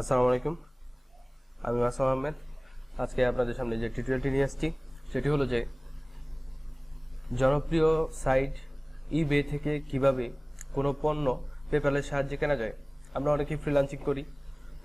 আসসালামু আলাইকুম। আমি মাসুম আহমেদ। আজকে আপনাদের সামনে যে টিউটোরিয়ালটি নিয়ে আসছি, সেটি হলো যে জনপ্রিয় সাইট ইবে থেকে কীভাবে কোনো পণ্য পেপ্যালের সাহায্যে কেনা যায়। আমরা অনেকেই ফ্রিলান্সিং করি,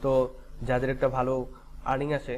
তো যাদের একটা ভালো আর্নিং আসে,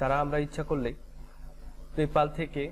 তারা আমরা ইচ্ছা করলে পেপাল থেকে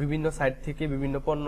বিভিন্ন সাইট থেকে বিভিন্ন পণ্য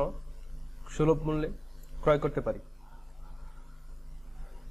সুলভ মূল্যে ক্রয় করতে পারি।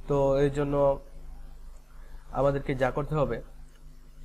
তো এর জন্য আমাদেরকে যা করতে হবে,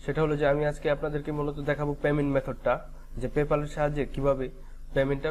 সেটা হলো যে আমি আজকে আপনাদেরকে মূলত দেখাবো পেমেন্ট মেথডটা যে পেপালের সাহায্যে কীভাবে পেমেন্টটা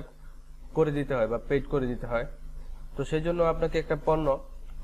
করে দিতে হয় বা পেড করে দিতে হয়। তো সেই জন্য আপনাকে একটা পণ্য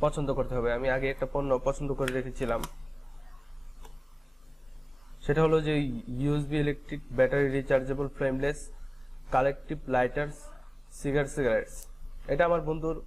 পছন্দ করতে হবে। আমি আগে একটা পণ্য পছন্দ করে রেখেছিলাম। সেটা হলো যে USB electric battery rechargeable flameless collective lighters cigar cigarettes এটা আমার বন্ধুর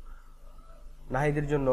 নাহিদের জন্য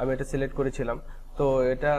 আমি এটা সিলেক্ট করেছিলাম। তো এটা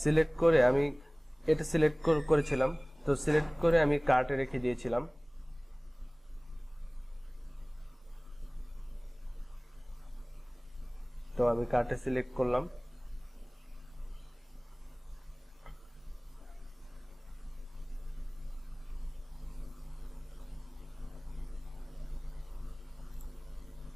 সিলেক্ট করে আমি এটা সিলেক্ট করেছিলাম। তো সিলেক্ট করে আমি কার্টে রেখে দিয়েছিলাম। তো আমি কার্টে সিলেক্ট করলাম।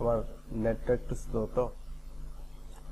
আমার নেটটা একটু স্লো তো,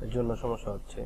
এর জন্য সমস্যা হচ্ছে।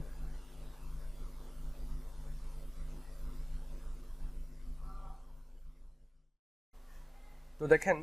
তো দেখেন,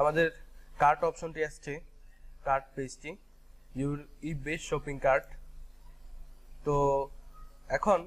আমাদের কার্ট অপশনটি আসছে কার্ট পেজটি your e best shopping cart তো এখন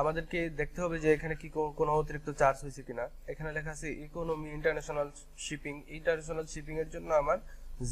আমাদেরকে দেখতে হবে যে এখানে কি কোনো অতিরিক্ত চার্জ হয়েছে কিনা। এখানে লেখা আছে economy international shipping international shipping এর জন্য আমার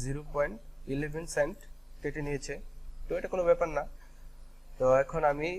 জিরো পয়েন্ট ইলেভেন সেন্ট কেটে নিয়েছে। তো এটা কোনো ব্যাপার না। তো এখন আমি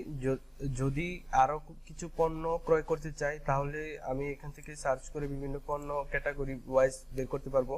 যদি আরও কিছু পণ্য ক্রয় করতে চাই, তাহলে আমি এখান থেকে সার্চ করে বিভিন্ন পণ্য ক্যাটাগরি ওয়াইজ বের করতে পারব।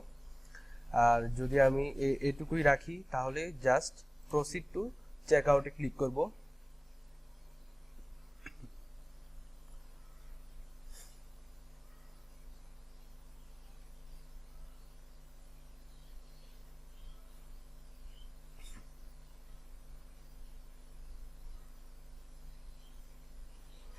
আর যদি আমি এটুকুই রাখি, তাহলে জাস্ট প্রসিড টু চেক আউটে ক্লিক করব।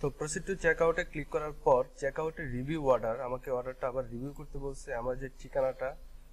তো প্রসিড টু চেক আউটে ক্লিক করার পর চেক আউটে রিভিউ অর্ডার আমাকে অর্ডারটা আবার রিভিউ করতে বলছে, আমার যে ঠিকানাটা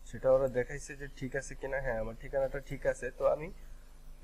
সেটা ওরা দেখাইছে যে ঠিক আছে কিনা। হ্যাঁ আমার ঠিকানাটা ঠিক আছে। তো আমি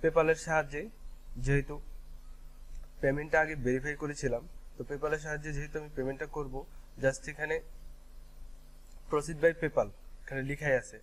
পেপালের সাহায্যে যেহেতু পেমেন্টটা আগে ভেরিফাই করেছিলাম, তো পেপালের সাহায্যে যেহেতু আমি পেমেন্টটা করব জাস্ট এখানে প্রসিড বাই পেপাল এখানে লিখাই আছে।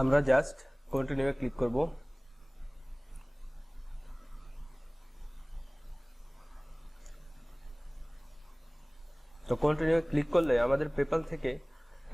আমরা জাস্ট কন্টিনিউ ক্লিক করব। তো কন্টিনিউ ক্লিক করলে আমাদের পেপাল থেকে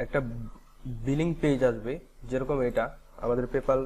একটা বিলিং পেজ আসবে, যেরকম এটা। আমাদের পেপাল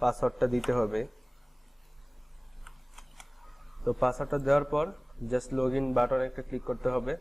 পাসওয়ার্ডটা দিতে হবে। তো পাসওয়ার্ডটা দেওয়ার পর জাস্ট লগ ইন বাটন একটা ক্লিক করতে হবে।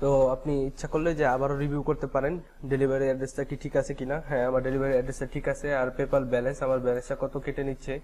তো আপনি ইচ্ছা করলে যে আবারও রিভিউ করতে পারেন ডেলিভারি অ্যাড্রেসটা কি ঠিক আছে কিনা? হ্যাঁ আমার ডেলিভারি অ্যাড্রেসটা ঠিক আছে, আর পেপাল ব্যালেন্স আমার ব্যালেন্সটা কত কেটে নিচ্ছে?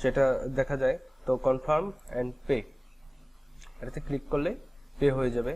সেটা দেখা যায়। তো কনফার্ম অ্যান্ড পে এটাতে ক্লিক করলে পে হয়ে যাবে।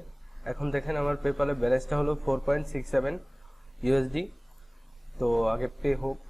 এখন দেখেন আমার পেপালের ব্যালেন্সটা হলো four point six seven USD তো আগে পে হোক।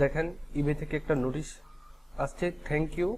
দেখেন ইবে থেকে একটা নোটিশ আসছে thank you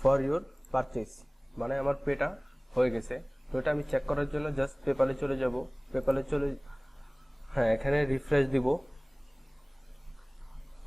for your purchase মানে আমার পেটা হয়ে গেছে। তো এটা আমি চেক করার জন্য জাস্ট পেপালে চলে যাব। পেপালে চলে হ্যাঁ এখানে রিফ্রেশ দিব।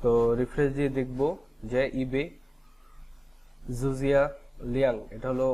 তো রিফ্রেশ দিয়ে দেখব যে ইবে জুজিয়া লিয়াং এটা হলো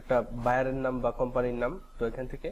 একটা বায়ারের নাম বা কোম্পানির নাম। তো এখান থেকে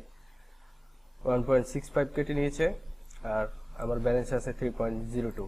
ওয়ান পয়েন্ট সিক্স ফাইভ কেটে নিয়েছে আর আমার ব্যালেন্স আছে থ্রি পয়েন্ট জিরো টু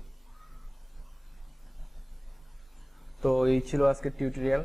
তো এই ছিল আজকের টিউটোরিয়াল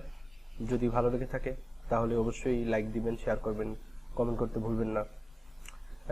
যদি ভালো লেগে থাকে, তাহলে অবশ্যই লাইক দিবেন শেয়ার করবেন কমেন্ট করতে ভুলবেন না।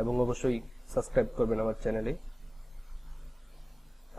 এবং অবশ্যই সাবস্ক্রাইব করবেন আমার চ্যানেলে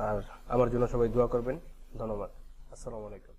আর আমার জন্য সবাই দোয়া করবেন। ধন্যবাদ। আসসালামু আলাইকুম।